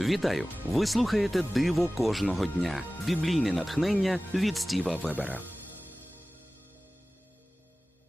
Вітаю! Ви слухаєте Диво кожного дня. Біблійне натхнення від Стіва Вебера.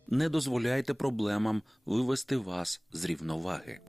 Не дозволяйте проблемам вивести вас з рівноваги.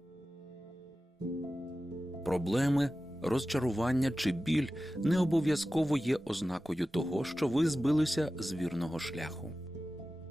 Проблеми, розчарування чи біль не обов'язково є ознакою того, що ви збилися з вірного шляху.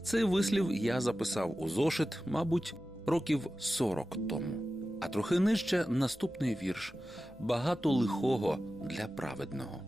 Цей вислів я записав у зошит, мабуть, років 40 тому. А трохи нижче наступний вірш Багато лихого для праведного.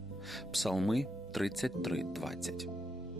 Псалми 33.20.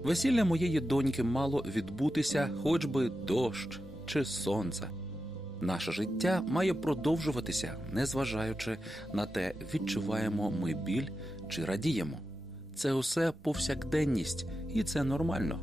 Весілля моєї доньки мало відбутися хоч би дощ чи сонце. Наше життя має продовжуватися, незважаючи на те, відчуваємо ми біль чи радіємо. Це усе повсякденність, і це нормально.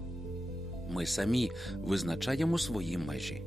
Ми самі визначаємо свої межі.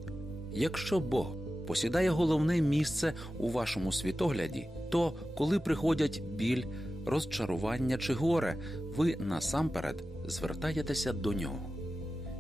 Якщо Бог посідає головне місце у вашому світогляді, то коли приходять біль, розчарування чи горе, ви насамперед звертаєтеся до нього.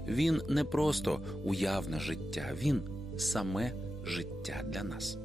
Він не просто уявне життя, він саме життя для нас.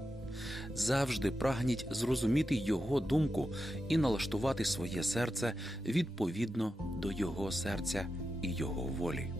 Завжди прагніть зрозуміти його думку і налаштувати своє серце відповідно до його серця і його волі.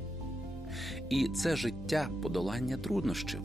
І це життя подолання труднощів.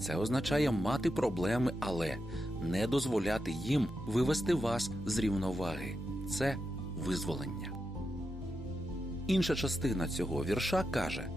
Це означає мати проблеми, але не дозволяти їм вивести вас з рівноваги. Це визволення. Інша частина цього вірша каже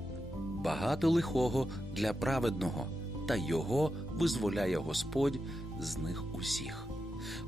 багато лихого для праведного, та його визволяє Господь з них усіх.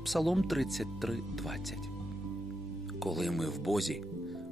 Псалом 33,20 Коли ми в Бозі,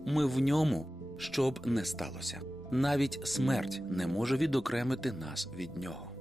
ми в ньому, щоб не сталося. Навіть смерть не може відокремити нас від нього.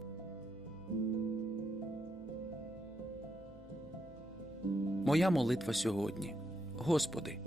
Моя молитва сьогодні. Господи,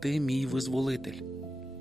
Ти мій визволитель,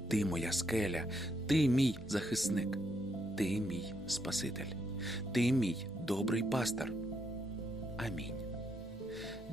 Ти моя скеля, Ти мій захисник, Ти мій Спаситель, Ти мій добрий пастир. Амінь.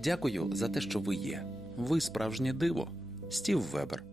Дякую за те, що ви є. Ви справжнє диво. Стів Вебер.